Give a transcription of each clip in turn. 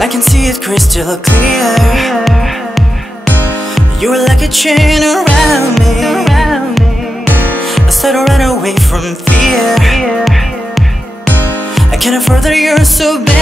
I can see it crystal clear. You were like a chain around me. I said to run away from fear. I can't further, you're so bad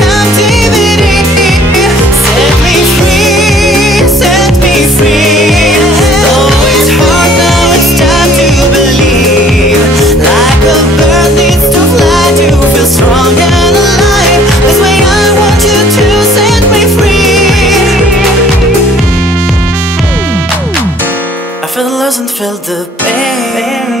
felt the pain.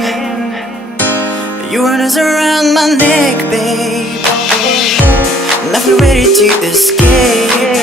Your arm is around my neck, babe. Nothing ready to escape.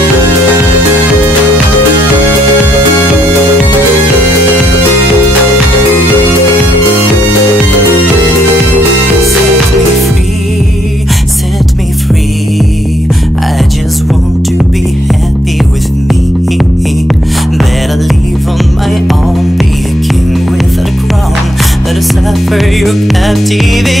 You have TV